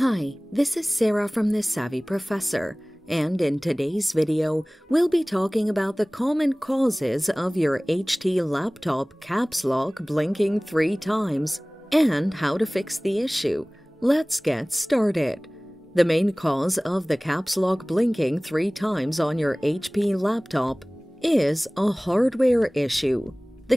Hi, this is Sarah from The Savvy Professor, and in today's video, we'll be talking about the common causes of your HP laptop caps lock blinking three times and how to fix the issue. Let's get started. The main cause of the caps lock blinking three times on your HP laptop is a hardware issue. The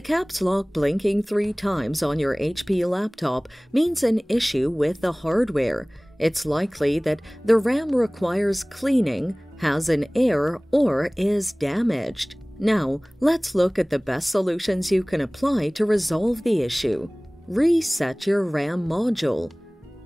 caps lock blinking three times on your HP laptop means an issue with the hardware. It's likely that the RAM requires cleaning, has an error, or is damaged. Now, let's look at the best solutions you can apply to resolve the issue. Reset your RAM module.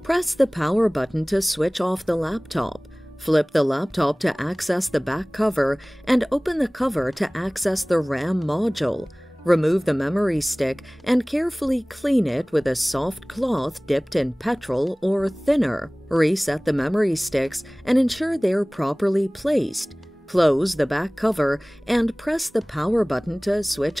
Press the power button to switch off the laptop. Flip the laptop to access the back cover and open the cover to access the RAM module. Remove the memory stick and carefully clean it with a soft cloth dipped in petrol or thinner. Reset the memory sticks and ensure they're properly placed. Close the back cover and press the power button to switch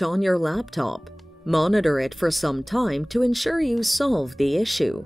on your laptop. Monitor it for some time to ensure you solve the issue.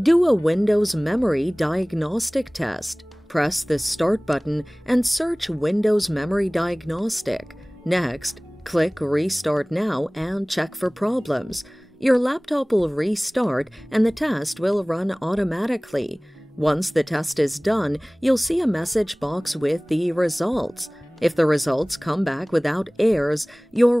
Do a Windows Memory Diagnostic Test. Press the Start button and search Windows Memory Diagnostic. Next, Click Restart Now and check for problems. Your laptop will restart and the test will run automatically. Once the test is done, you'll see a message box with the results. If the results come back without errors, your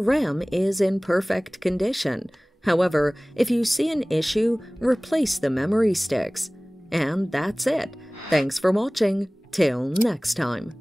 RAM is in perfect condition. However, if you see an issue, replace the memory sticks. And that's it. Thanks for watching. Till next time.